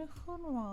ไม่ขึ้นหรอ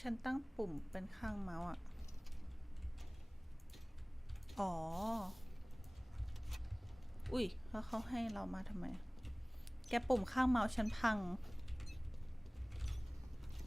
ฉันตั้งปุ่มเป็นข้างเมาส์อะ อ๋อ อุ้ยแล้วเขาให้เรามาทำไม แกปุ่มข้างเมาส์ฉันพัง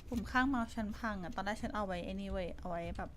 ปุ่มข้างเมาส์ฉันพังอะ ตอนแรกฉันเอาไว้ anyway เอาไว้แบบ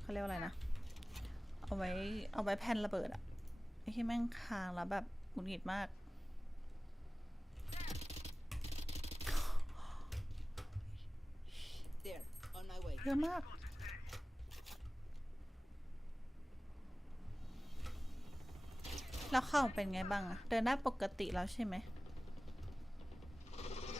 เขาเรียกว่าอะไรนะ เอาไว้ เอาไว้แผ่นระเบิดอะ ไอ้ที่แม่งค้างแล้วแบบหงุดหงิดมาก There, on my way. เยอะมาก แล้วเข้าเป็นไงบ้างอะเดินได้ปกติแล้วใช่ไหม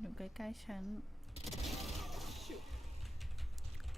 อยู่ใกล้ๆฉัน Shoot.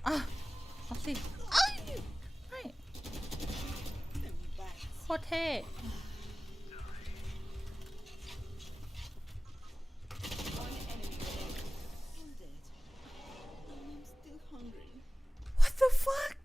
อะเอาสิเอ้ยไม่ Them bats. โคตรเท่ One enemy remaining. I'm dead. I'm still hungry. What the fuck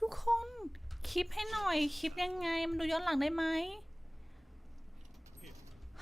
ทุกคนคลิปให้หน่อยคลิปยังไง มันดูย้อนหลังได้ไหม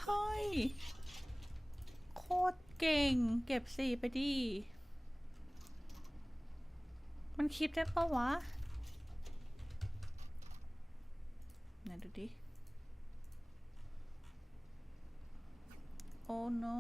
เฮ้ย โคตรเก่ง เก็บสี่ไปดิ มันคลิปได้ปะวะ ไหนดูดิ โอ้ no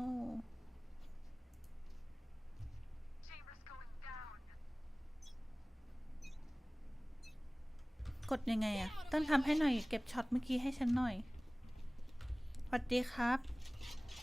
กดยังไงอะต้องทำให้หน่อยเก็บช็อตเมื่อกี้ให้ฉันหน่อยสวัสดีครับ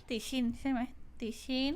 ติชินใช่ไหม ติชิน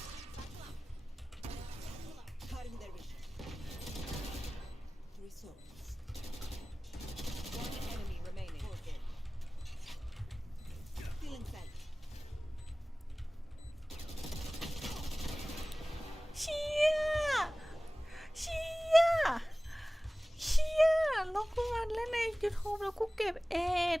เล่นใน YouTube แล้วกูเก็บเอ็ด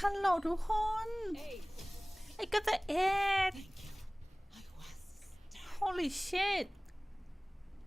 ฮัลโหลทุกคน Hey, ไอ้ก็จะเอ็ด thank you. I was dying. holy shit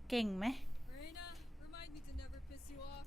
เก่งไหม Marina, remind me to never piss you off.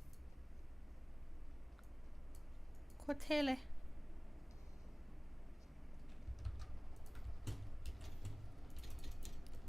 โคตรเท่เลย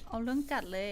เอาเรื่องจัดเลย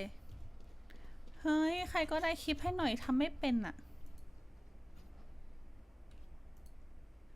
เฮ้ย ใครก็ได้คลิปให้หน่อยทำไม่เป็นอะ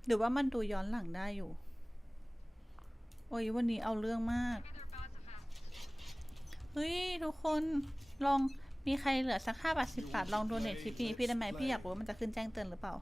หรือว่ามันดูย้อนหลังได้อยู่ โอ้ยวันนี้เอาเรื่องมาก เฮ้ย ทุกคนลองมีใครเหลือสักห้าบาทสิบบาท ลองโดเนทคลิปนี้พี่ได้ไหมพี่อยากรู้ว่ามันจะขึ้นแจ้งเตือนหรือเปล่า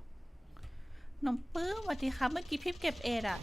นมปื้มสวัสดีครับเมื่อกี้พี่เก็บเอ็ดอะ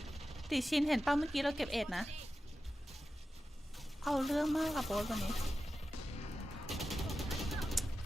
ติชินเห็นป่ะเมื่อกี้เราเก็บเอ็ดนะ เอาเรื่องมากกับโบสวันนี้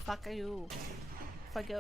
fuck you fuck you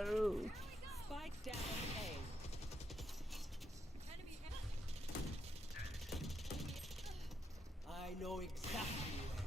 know exactly where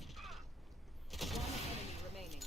you are. One enemy remaining.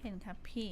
เห็นครับพี่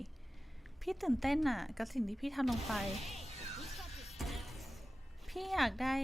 พี่ตื่นเต้นอะกับสิ่งที่พี่ทำลงไป พี่อยากได้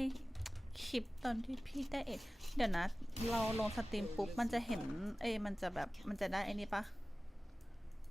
คลิปตอนที่พี่ได้เอ็ดเดี๋ยวนะ เราลงสตรีมปุ๊บ มันจะเห็น เอ้ยมันจะแบบ มันจะได้ไอ้นี่ปะ